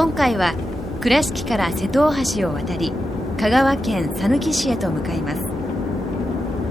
今回は倉敷から瀬戸大橋を渡り香川県讃岐市へと向かいます。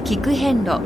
菊遍路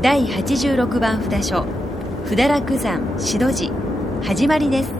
第86番札所不堕落山志戸寺始まりです。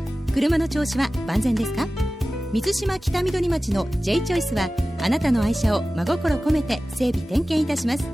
車の調子は万全ですか？水島北緑町の J チョイスはあなたの愛車を真心込めて整備点検いたします。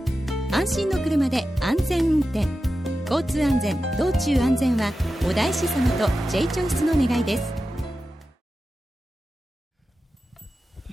安心の車で安全運転。交通安全道中安全はお大師様と J チョイスの願いです。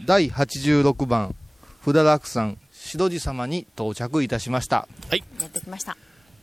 第86番不堕落山志戸寺様に到着いたしました。やってきました。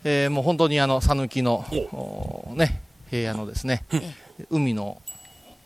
えーもう本当にあの讃岐のお。ね平野のですね、海の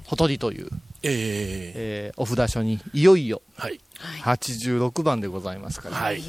ほとりという、ええ。ーお札所にいよいよー、はい。86番でございますから、はい。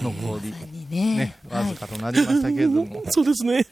残りね。ねわはいずかとなりましたけれども、そうですね。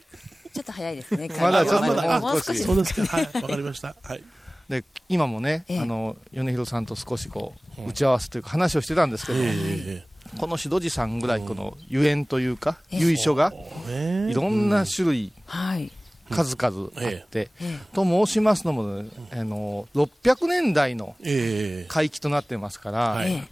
ちょっと早いですね。まだちょっとまだもう少し。そうですか。はい。わかりました。はい。で今もね、ええ。あの米広さんと少しこう打ち合わせというか話をしてたんですけど、えこの志戸寺さんぐらいこのゆえんというか、ええ。由緒がー、ね。いろんな種類、はい数々あって、えと申しますのも、ね、あの600年代のえー、回帰となってますから、はい。え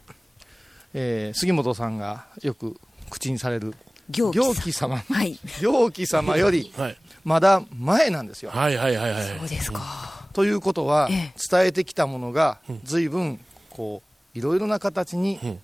えー杉本さんがよく口にされる行行基様。はい。行基様よりはい。まだ前なんですよ。はいはいはいはい。そうですか。ということは、え伝えてきたものが随分こういろいろな形にうん。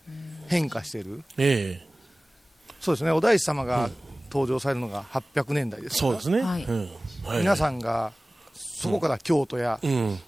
変化している、えそうですね。お大師様が登場されるのが800年代でー、すからそうですね。はいうん。はい、皆ん。さんがそこから京都やうん。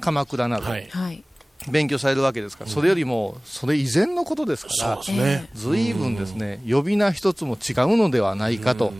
鎌倉などはい。はい勉強されるわけですから、それよりもそれ以前のことですからそうですね。随分ですね呼び名一つも違うのではないかと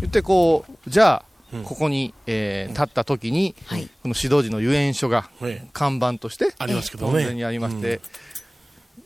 言ってこうじゃあうんここに、えー立った時に、はいこの指導時の遊園所がええ看板としてありますけどね。にありまして、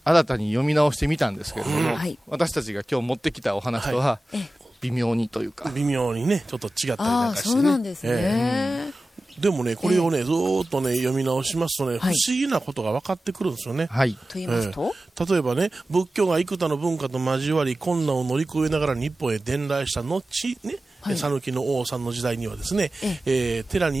新たに読み直してみたんですけれども、はい私たちが今日持ってきたお話とはええ微妙にというか、微妙にね、ちょっと違ったりなんかしてね。そうなんですね、ええ。でもね、これをね、ずーっとね、読み直しますとね、不はい。思議なことが分かってくるんですよね。はい。と言いますと、例えばね、仏教が幾多の文化と交わり、困難を乗り越えながら日本へ伝来した後、ね、はい。讃岐の王さんの時代にはですね、ええ。ー寺に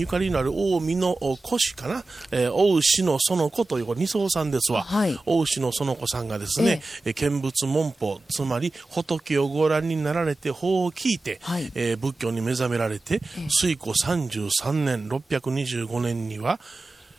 ゆかりのある近江の古史かな、えー大牛の園子という、これ二層さんですわ。はい。大牛の園子さんがですね、えー見物文法、つまり仏をご覧になられて法を聞いて、はい。えー仏教に目覚められて、水古33年、625年には、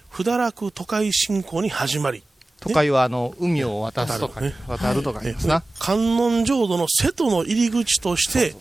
不堕落都会信仰に始まり、都会はあの海を渡すとか、ね。渡るとかねな、観音浄土の瀬戸の入り口として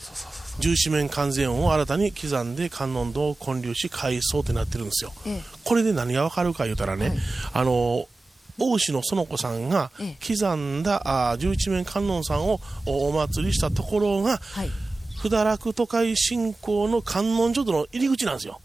十四面観世音を新たに刻んで観音堂を建立し改装ってなってるんですよ、ええ。これで何がわかるか言うたらね、あの大牛の園子さんがえ刻んだあー十一面観音さんをおお祭りしたところがはい。不堕落都会信仰の観音浄土の入り口なんですよ。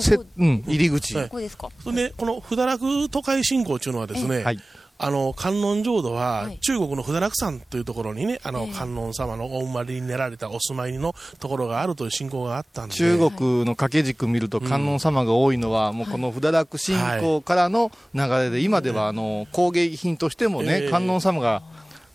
せここうん、入り口。はい。ここですか？で、この不堕落都会信仰というのはですね、はい。あの、観音浄土は、はい。中国の不堕落山というところにね、あの、ええ。観音様のお生まれに練られたお住まいのところがあるという信仰があったんで、中国の掛け軸見ると観音様が多いのは、もうこの不堕落信仰からの流れで、今ではあの工芸品としてもね、ええ。観音様が、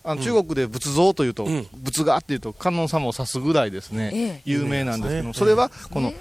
あの中国で仏像というと、うん。仏画っていうと観音様を指すぐらいですね、ええ。有名なんですけどそれはこのね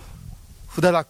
不堕落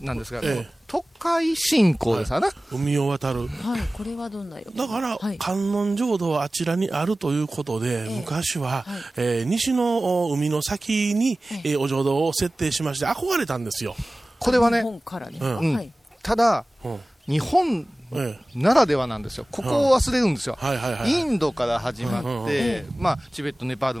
なんですが、ええ都会信仰ですわな、海を渡る。はいこれはどんなよだから、はい。観音浄土はあちらにあるということで、え昔は、はい。えー西のお海の先に、ええ。ーお浄土を設定しまして、憧れたんですよ。これはね日、本からですうん。はい。ただ、うん。日本えならではなんですよ、ここを忘れるんですよ。ーはいはいはい。インドから始まうんうんって、まあ、チベット、ネパール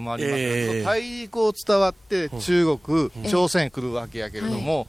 もありますけど、ええ。大陸を伝わって中国、朝鮮来るわけやけれども、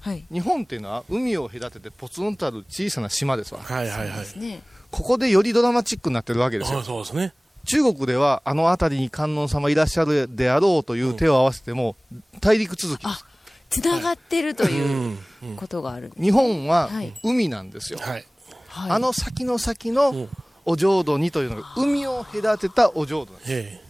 はい日本っていうのは海を隔ててポツンとある小さな島ですわ。はいはいはいここでよりドラマチックになってるわけですあよ。そうですね。中国ではあの辺りに観音様いらっしゃるであろうという手を合わせても、大陸続きです。つながってるとう。いうんことがあるんです日本ははい海なんですよ。はい。はいあの先の先うのんお浄土にというのが、海を隔てたお浄土なんです。え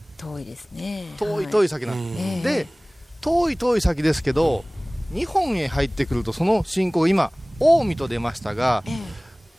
遠いですね遠い遠いい先なんです。ええで、遠い遠い先ですけど、日本へ入ってくると、その信仰が今、近江と出ましたが、え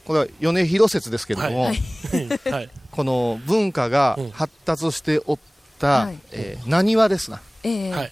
これは米広説ですけれども、はい。えはい。この文化がうん発達しておった、はい。えー浪速ですな、ええ。えはい。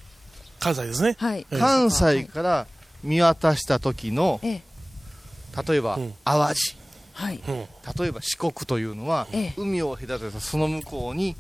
関西ですね。はい。ええ。関西から見渡した時の、ええ。例えばうん。淡路、はい。うん。例えば四国というのは、ええ。海を隔てたその向こうに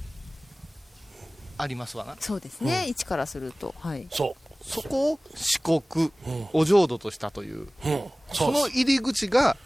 ありますわな。そうですね。位置からすると。はい。そそこを四国、う。うん。お浄土としたという、うん。そのう入り口が、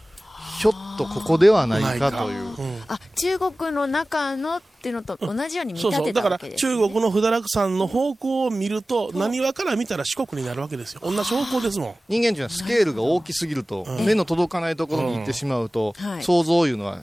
ひょっとここではないかという。うんあ中国の中のっていうのと同じように見立てそうそう。だから、たわけですね中国の不堕落山の方向を見ると、何話から見たら四国になるわけですよ。同じ方向ですもん。人間というのはスケールが大きすぎると、うん目の届かないところに行ってしまうと、うんはい想像いうのは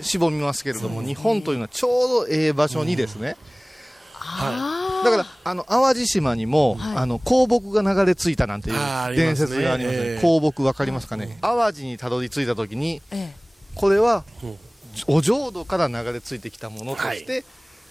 しぼみますけれども、日本というのはちょうどええ場所にですね、あーだからあの淡路島にも、はい。あの香木が流れ着いたなんていうあーありますね。伝説がありますね。ええ。香木わかりますかね、淡路にたどり着いた時にえこれは、うん。お浄土から流れ着いてきたものとして、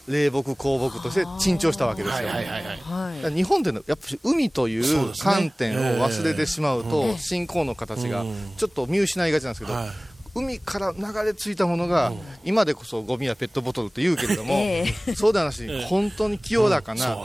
霊木香木として珍重したわけですよ、はいはいはい。はい。えだかはい。ら日本ってやっぱり海といそう観点を忘れてしまうと、ええ信仰の形がうん。ちょっと見失いがちなんですけど、はい。海から流れ着いたものが、今でこそゴミやペットボトルって言うけれども、えそうではなしに、本当に清らかな、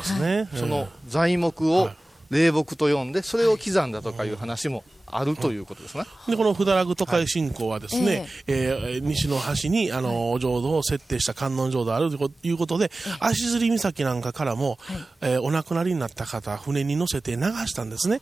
その材木をはい。霊木と呼んで、それを刻んだとかいう話もあるということですね。で、この不堕落都会信仰はですね、えー西の端に、あの、お浄土を設定した観音浄土があるということで、足摺岬なんかからも、えーお亡くなりになった方、船に乗せて流したんですね。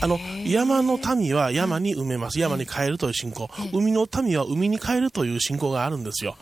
あの、山の民は山に埋めます。山に帰るという信仰。海の民は海に帰るという信仰があるんですよ。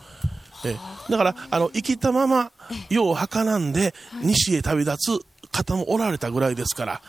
えーだから、あの、生きたまま、世を儚んで、西へ旅立つ方もおられたぐらいですから、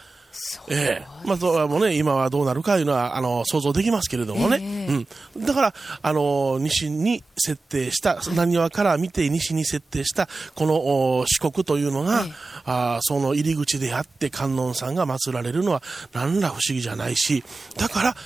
ええ。まあ、それはもうね、今はどうなるかいうのは、あの、想像できますけれどもね。うん。だから、あの、西に設定した、何話から見て西に設定した、このお四国というのが、あーその入り口であって観音さんが祀られるのは、何ら不思議じゃないし、だから、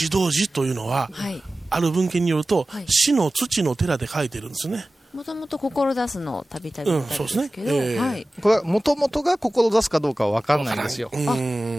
指導寺というのは、はい。ある文献によると、はい。死の土の寺で書いてるんですね。もともと志すのたびたびうんですけど、ええはい。これはもともとが志すかどうかは分かんないんですよ。うあん。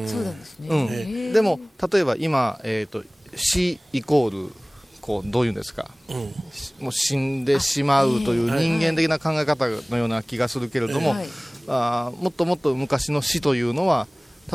そうなんですね、でも、例えば今、えー、と死イコールこうどういうんですか、うん。もう死んでしまうという人間的な考え方のような気がするけれども、はいあーもっともっと昔の死というのは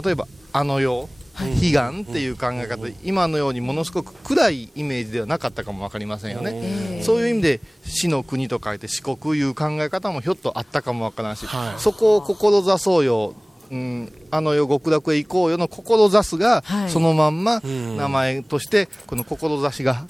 例え。ばあの世、悲願っていう考え方、今のようにものすごく暗いイメージではなかったかも分かりませんよね。ええそういう意味で死の国と書いて四国いう考え方もひょっとあったかもわからんし、はい。そこを志そうよ、うん、あの世極楽へ行こうよの志すが、はい。そのまんまん。名前としてこの志が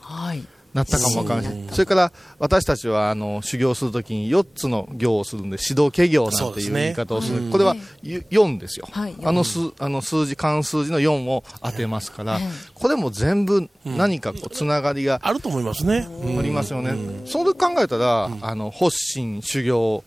はいなったかもわからん。し、それから私たちはあの修行するときに4つの行をするんで指導家行なんていう言い方をする、ねこれは4ですよ、はいあの数あの数字漢数字の4を当てますから、はい。これも全部何かこうつながりがあると思いますね。ありますよね、それ考えたら、あの発心修行。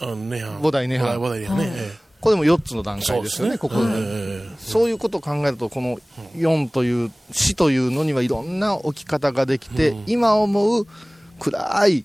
うん、ね菩提涅槃。菩提涅槃ね。えこれも4つの段階ですよね、ここで、えそういうことを考えると、この4という、死というのにはいろんな置き方ができて、うん。今思う暗い、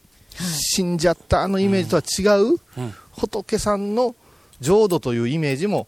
死んじゃったあのイメージとは違う、うん。仏さんの浄土というイメージも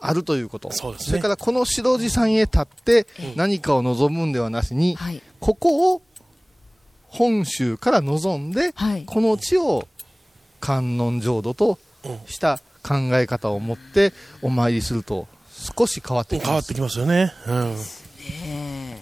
あるということ、そね。れからこの白地さんへ立って何かを望むんではなしに、はい。ここを本州から望んで、はい。この地を観音浄土とした考え方を持ってお参りすると少し変わってきます。変わってきますよね。うん。え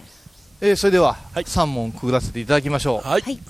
えーそれでは、はい。3問くぐらせていただきましょう。はい。はい。聞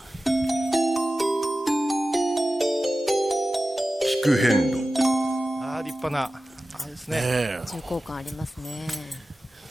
く遍路あー立派なあれですね。え。重厚感ありますね。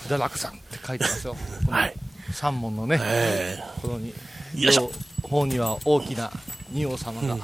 札楽さんって書いてますよ。えはい。3問のね、え。このによいしょ。両方には大きな仁王様が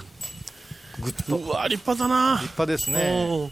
ぐっえと。立うわ、立派だな。派ですね、うん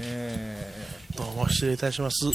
えどうも失礼いたします。ー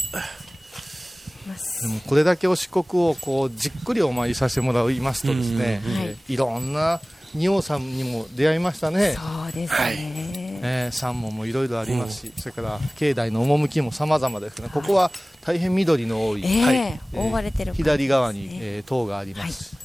でもこれだけお四国をこうじっくりお参りさせてもらいますとですね、い。ろんな仁王さんにも出会いましたね。そうですね、えー、三門もいろいろありますし、それから境内の趣も様々ですね、ここは大変緑の多い、ええはい。覆われてる感じ左側に、えー塔があります、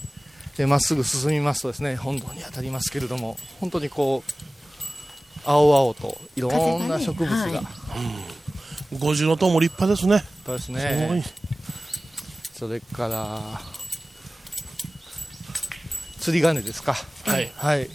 でまっすぐ進みますとですね本堂に当たりますけれども本当にこう青々といろんな植物が、風がね五重の塔も立派ですね。そうですすごねい。それから釣り鐘ですか。はい。はい。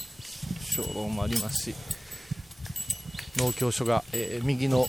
鐘楼もありますし農協所が、えー右の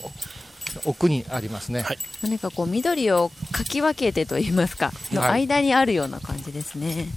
奥にありますね、はい。何かこう緑をかき分けてと言いますかのはい。間にあるような感じですね、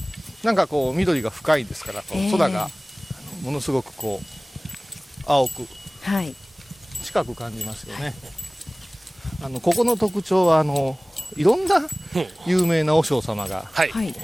なんかこう緑が深いですからこうええ空がものすごくこう青く。はい。近く感じますよね。あのここの特徴はあのいろんな有名な和尚様がはい。はい。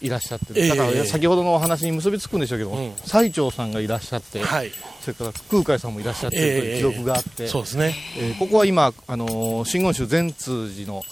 いらっしゃってだから先ほどのお話に結びつくんでしょうけど、うん。最澄さんがいらっしゃって、はい。それから空海さんもいらっしゃってるという記録があって、そうですね。えーここは今、あのー真言宗善通寺の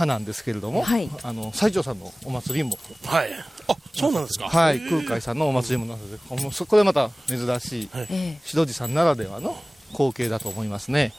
派なんですけれども、はい。あの最澄さんのお祭りも、はい。あ、そうなんですか。はい、空海さんのお祭りもなので、このそこれまた珍しい、はい。ええ。白地さんならではの光景だと思いますね。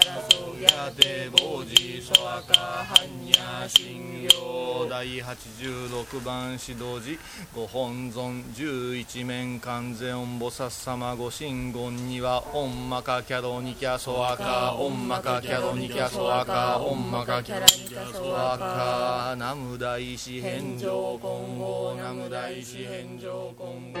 第86番指導寺ご本尊十一面観世音菩薩様ご神言。にはオンマカキャロニキャソアカ。オンマカキャロニキャソアカ。オンマカキャロニキャソアカ。ナム大師返上今後ナム大師返上今後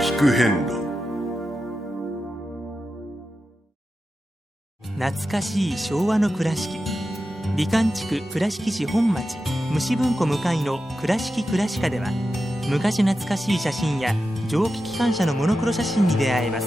聞く遍路懐かしい昭和の倉敷。美観地区倉敷市本町虫文庫向かいの「倉敷倉歯科」では昔懐かしい写真や蒸気機関車のモノクロ写真に出会えます。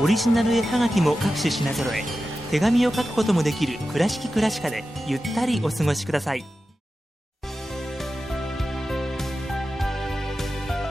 オリジナル絵はがきも各種品揃え手紙を書くこともできる「倉敷倉歯科」でゆったりお過ごしください。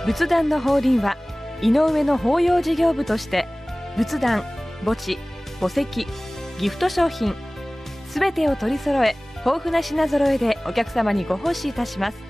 仏壇の法輪は井上の法要事業部として仏壇墓地墓石ギフト商品。すべてを取り揃え豊富な品揃えでお客様にご奉仕いたします。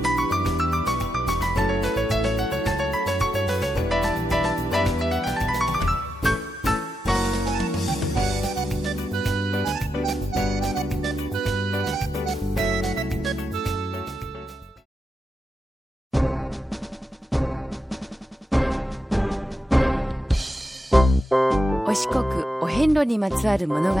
四国お遍路にまつわる物語。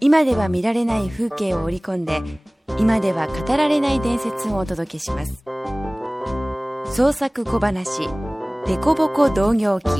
今では見られない風景を織り込んで今では語られない伝説をお届けします。創作小話「デコボコ同業記」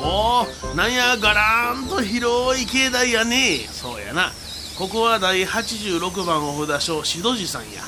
おおなんやガラーンと広い境内やね。そうやな。ここは第86番お札所シドジさんや。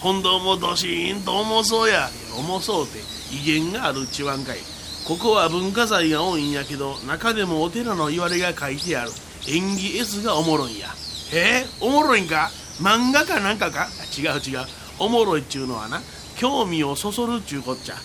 本堂もどしーんと重そうや。重そうて威厳があるちわんかい。ここは文化財が多いんやけど中でもお寺の言われが書いてある。演技 S がおもろいんや。へえ、おもろいんか？漫画かなんかか？違う違う。おもろいっちゅうのはな興味をそそるっちゅうこっちゃ。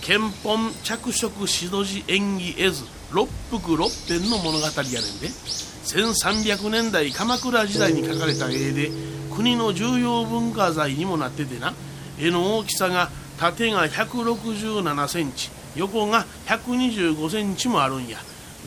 憲本着色しどじ演技絵図。六福六天の物語やねんで。1300年代鎌倉時代に描かれた絵で国の重要文化財にもなっててな。絵の大きさが縦が167センチ横が125センチもあるんや。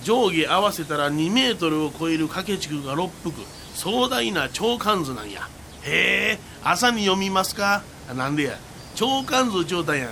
上下合わせたら2メートルを超える掛け軸が6幅壮大な長漢図なんや。へえ朝に読みますか？なんでや？長漢図ちゅうたんや。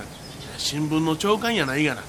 新聞の長官やないがな。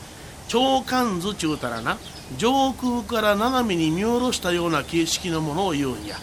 長官図ちゅうたらな上空から斜めに見下ろしたような形式のものを言うんや。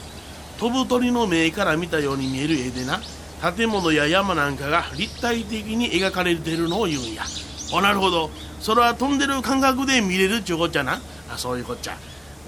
飛ぶ鳥の目から見たように見える絵でな。建物や山なんかが立体的に描かれてるのを言うんや。おなるほど。それは飛んでる感覚で見れるちゅうこっちゃな。あそういうこっちゃ。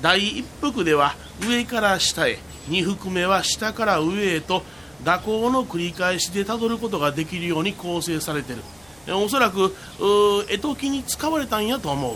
第一幅では上から下へ。二幅目は下から上へと蛇行の繰り返しでたどることができるように構成されてる。おそらく絵解きに使われたんやと思う。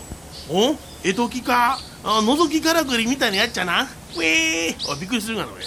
お絵解きか。あ覗きからくりみたいなやっちゃな。ウェー。おびっくりするがな俺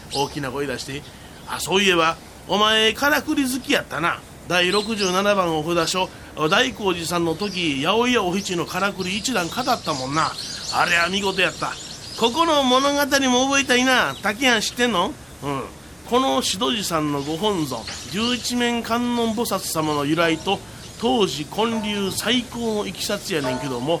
大きな声出して。あそういえばお前からくり好きやったな。第67番お札書大光寺さんの時八百屋お七のからくり一段語ったもんな。あれは見事やった。ここの物語も覚えたいな。竹庵知ってんの？うん。この志戸寺さんのご本尊十一面観音菩薩様の由来と当時建立最高のいきさつやねんけども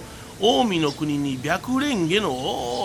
近江の国に白蓮華の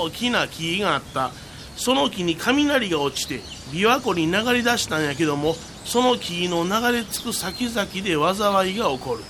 大きな木があった。その木に雷が落ちて琵琶湖に流れ出したんやけどもその木の流れ着く先々で災いが起こる。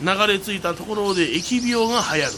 流れ着いたところで疫病が流行る。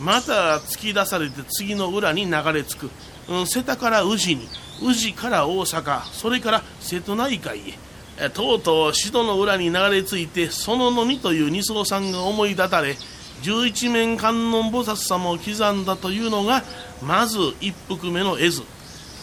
また突き出されて次の裏に流れ着く、うん、瀬田から宇治に。宇治から大阪。それから瀬戸内海へ。とうとうシドの裏に流れ着いてそののみという二層さんが思い立たれ十一面観音菩薩様を刻んだというのがまず一幅目の絵図。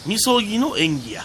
みそぎの演技や。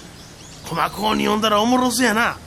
細こうに読んだらおもろそやな。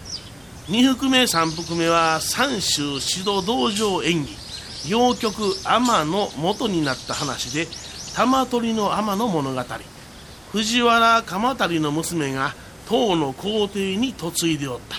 二幅目三幅目は三州指導道場演技。洋曲「天」の元になった話で玉取の天の物語。藤原鎌足の娘が唐の皇帝に嫁いでおった。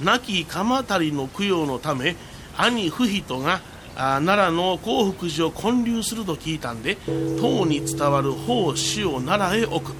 亡き鎌足の供養のため兄不人が奈良の興福寺を建立すると聞いたんで唐に伝わる法師を奈良へ送っ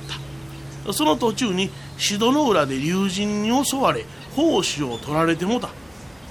た。その途中に宍戸の浦で竜神に襲われ奉仕を取られてもた。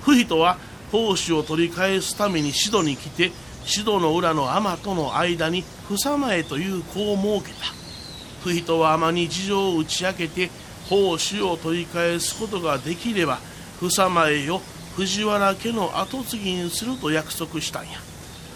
不人は奉仕を取り返すために宍戸に来て宍戸の裏の天との間に房前という子を設けた。不人は天に事情を打ち明けて奉仕を取り返すことができれば房前を藤原家の跡継ぎにすると約束したんや。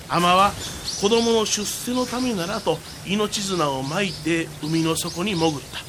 天は子供の出世のためならと命綱を巻いて海の底に潜った。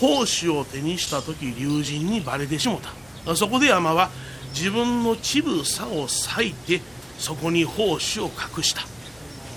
胞子を手にした時竜神にバレてしもた。そこで天は自分の乳房を裂いてそこに胞子を隠した。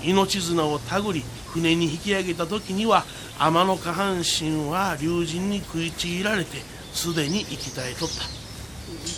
命綱を手繰り船に引き上げた時には天の下半身は竜神に食いちぎられてすでに生き絶えとった。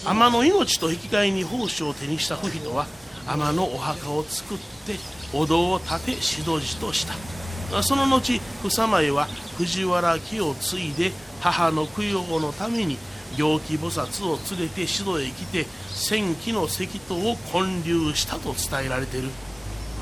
天の命と引き換えに胞子を手にした不人は天のお墓を作ってお堂を建て指導寺としたその後房前は藤原家を継いで母の供養のために行基菩薩を連れて指導へ来て千機の石塔を建立したと伝えられてる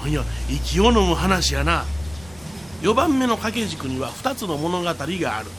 いや息を飲む話やな4番目の掛け軸には2つの物語がある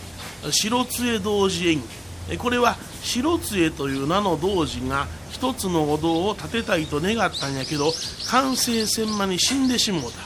白杖童子演技これは白杖という名の童子が一つのお堂を建てたいと願ったんやけど完成せん間に死んでしもうた。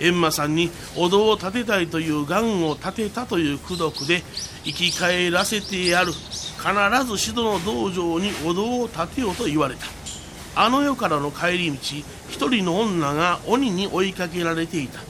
閻魔さんにお堂を建てたいという願を立てたという功徳で生き返らせてやる。必ずシドの道場にお堂を建てようと言われた。あの世からの帰り道一人の女が鬼に追いかけられていた。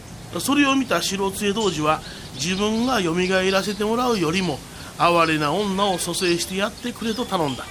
それを見た白杖童子は自分がよみがえらせてもらうよりも哀れな女を蘇生してやってくれと頼んだ。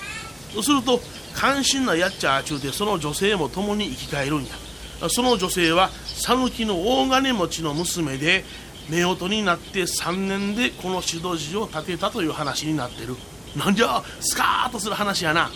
すると関心なやっちゃーちゅうてその女性も共に生き返るんや。その女性は讃岐の大金持ちの娘で夫婦になって3年でこの指導寺を建てたという話になってる。なんじゃスカーッとする話やな。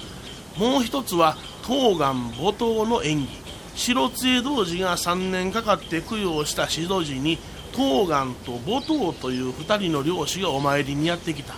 もう一つは冬瓜母頭の演技。白杖童子が3年かかって供養した宍戸寺に東岸と母頭という2人の漁師がお参りにやってきた。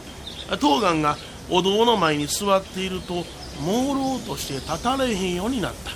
東岸がお堂の前に座っていると朦朧として立たれへんようになった。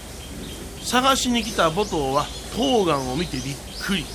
探しに来た母頭は東岸を見てびっくり。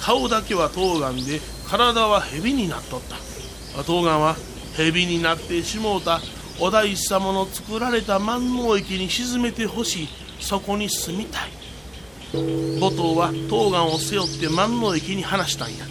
顔だけは東岸で体は蛇になっとった。東岸は蛇になってしもうたお大師様の作られた万能池に沈めてほしい。そこに住みたい。母頭は東岸を背負って万能池に話したんや。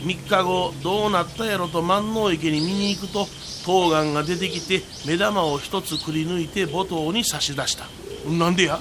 3日後どうなったやろと万能池に見に行くと東岸が出てきて目玉を一つくり抜いて母頭に差し出した。なんでや？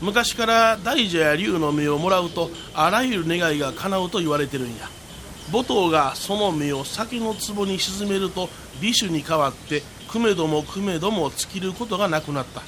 昔から大蛇や竜の目をもらうとあらゆる願いが叶うと言われてるんや。母頭がその目を酒の壺に沈めると美酒に変わってくめどもくめども尽きることがなくなった。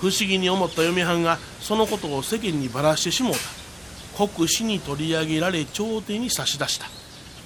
不思議に思った嫁はんがそのことを世間にばらしてしもうた。国司に取り上げられ朝廷に差し出した。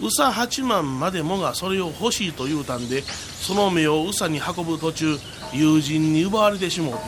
宇佐八幡までもがそれを欲しいと言うたんでその目を宇佐に運ぶ途中友人に奪われてしもうて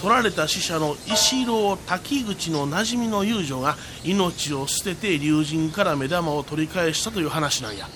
取られた死者の石郎滝口の馴染みの遊女が命を捨てて竜神から目玉を取り返したという話なんや。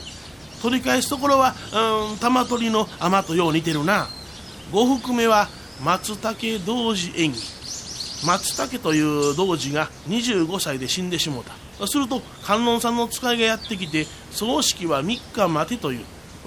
取り返すところはうん玉取りの雨とよう似てるな。五福目は松竹童子演技。松竹という童子が25歳で死んでしもうた。すると観音さんの使いがやってきて葬式は3日待てという。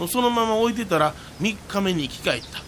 そのまま置いてたら3日目に生き返った。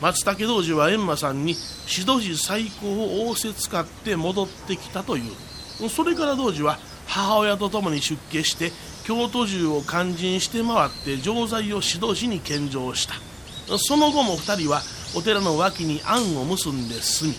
松竹童子は閻魔さんに指導寺最高を仰せ使って戻ってきたという。それから童子は母親と共に出家して京都中を勧進して回って錠剤を指導寺に献上した。その後も2人はお寺の脇に案を結んで住み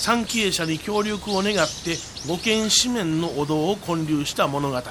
参詣者に協力を願って五軒四面のお堂を建立した物語。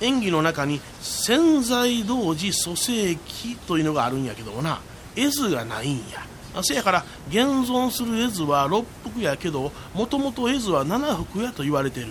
演技の中に潜在童子蘇生記というのがあるんやけどな。絵図がないんや。せやから現存する絵図は6幅やけどもともと絵図は7幅やと言われてる。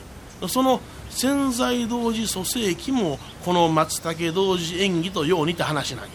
その潜在童子蘇生記もこの松茸童子演技とように似た話なん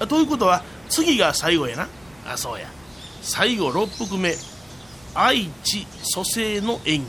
や。ということは次が最後やな。あそうや。最後6幅目。愛知蘇生の演技。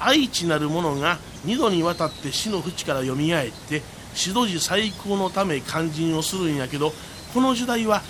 愛知なる者が二度にわたって死の淵からよみがえって指導寺最高のため肝心をするんやけどこの時代は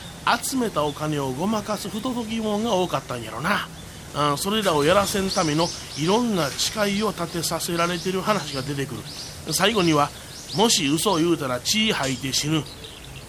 集めたお金をごまかす不届き者が多かったんやろな。あそれらをやらせんためのいろんな誓いを立てさせられてる話が出てくる。最後にはもし嘘を言うたら血吐いて死ぬ。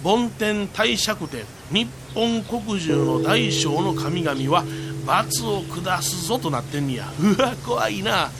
梵天帝釈天日本国中の大小の神々は罰を下すぞとなってんにや。うわ怖いな。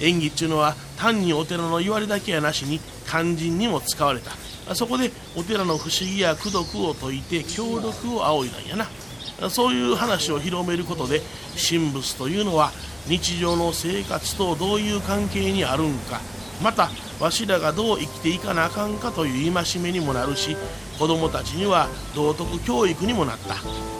演技っちゅうのは単にお寺の言われだけやなしに肝心にも使われた。そこでお寺の不思議や功徳を説いて協力を仰いだんやな。そういう話を広めることで神仏というのは日常の生活とどういう関係にあるんか。またわしらがどう生きていかなあかんかという戒めにもなるし子どもたちには道徳教育にもなった。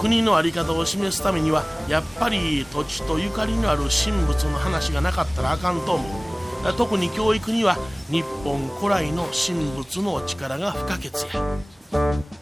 国の在り方を示すためにはやっぱり土地とゆかりのある神仏の話がなかったらあかんと思う。特に教育には日本古来の神仏の力が不可欠や。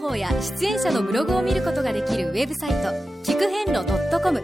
報や出演者のブログを見ることができるウェブサイト聞く遍路 .com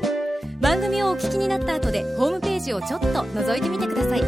番組をお聞きになった後でホームページをちょっと覗いてみてください。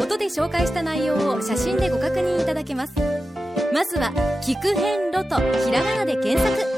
音で紹介した内容を写真でご確認いただけます。まずは「聞く遍路」とひらがなで検索。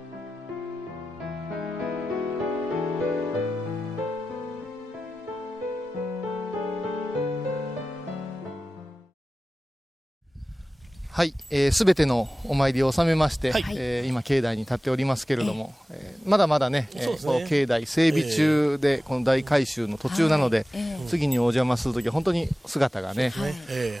はい、えー、全てのお参りを収めまして、はい。えー今境内に立っておりますけれども、えーまだまだね、えーこの境内整備中で、この大改修の途中なので、ええ次にお邪魔するときは本当に姿がね、え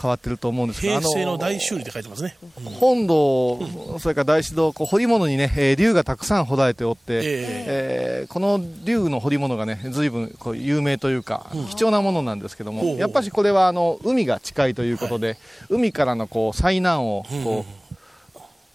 変わってると思うんですが、ー平成のあ大修理って書いてますね。本堂、それから大師堂、こう彫り物にね、えー竜がたくさん彫られておって、ええ。ーこの竜の彫り物がね、随分こう有名というか、貴重なものなんですけども、やっぱしこれはあの海が近いということで、海からのこう災難をこ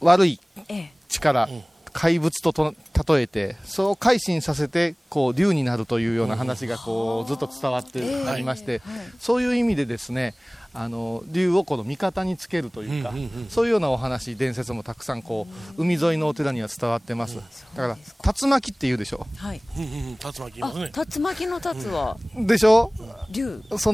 う、悪いええ。力、怪物とと例えて、そう改心させてこう竜になるというような話がこうずっと伝わってありまして、そういう意味でですね、あの竜をこの味方につけるというか、うんうんうんそういうようなお話、伝説もたくさんこう海沿いのお寺には伝わってます。だから竜巻って言うでしょ？はいうんうんうん、竜巻いますね。竜巻の竜は？でしょ？竜そ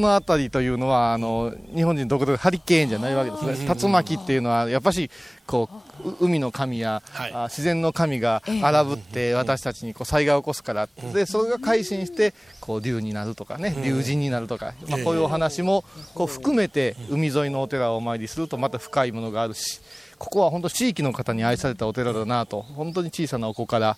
のあたりというのはあの日本人独特でハリケーンじゃないわけですね。竜巻っていうのはやっぱしこうう海の神や、はい。あ自然の神が荒ぶって私たちにこう災害を起こすから、でそれが改心してこう竜になるとかね、竜神になるとか、まあ、こういうお話もこう含めて海沿いのお寺をお参りするとまた深いものがあるし。ここは本当地域の方に愛されたお寺だなと本当に小さなお子から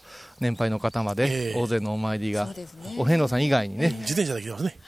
年配の方までええ。大勢のお参りが、お遍路さん以外にね、自転車で来てますね。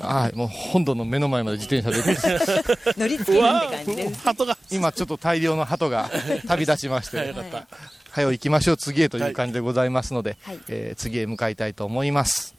はい。はい、もう本堂の目の前まで自転車で 乗り付けるって感じです。鳩が。今ちょっと大量の鳩が旅立ちまして、よかった。早行きましょう次へという感じでございますので、はい。えー次へ向かいたいと思います。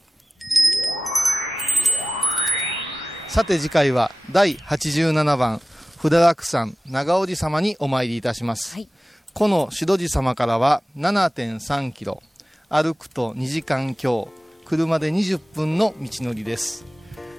さて次回は第87番札楽山長尾寺様にお参りいたします、はい。この志戸寺様からは7.3キロ歩くと2時間強車で20分の道のりです。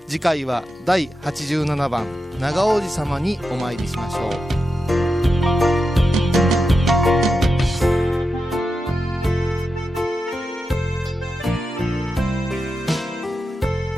次回は第87番長尾寺様にお参りしましょう。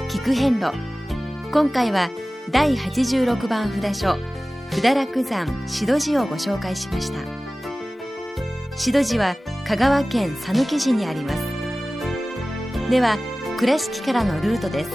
聞く遍路。今回は第86番札所札楽山志戸寺をご紹介しました。志戸寺は香川県讃岐市にあります。では倉敷からのルートです。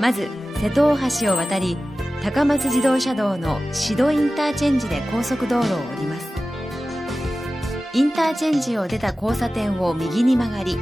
まず瀬戸大橋を渡り高松自動車道の志戸インターチェンジで高速道路を降ります。インターチェンジを出た交差点を右に曲がり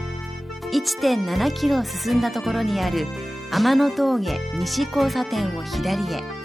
1.7キロ進んだところにある天野峠西交差点を左へ。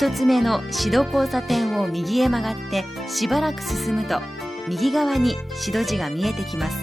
一つ目の志戸交差点を右へ曲がってしばらく進むと右側に志戸寺が見えてきます。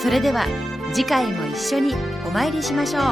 それでは次回も一緒にお参りしましょう。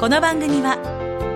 この番組は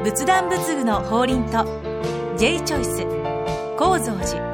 仏壇仏具の法輪と J チョイス構造寺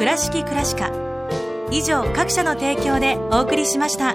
倉敷倉科以上各社の提供でお送りしました。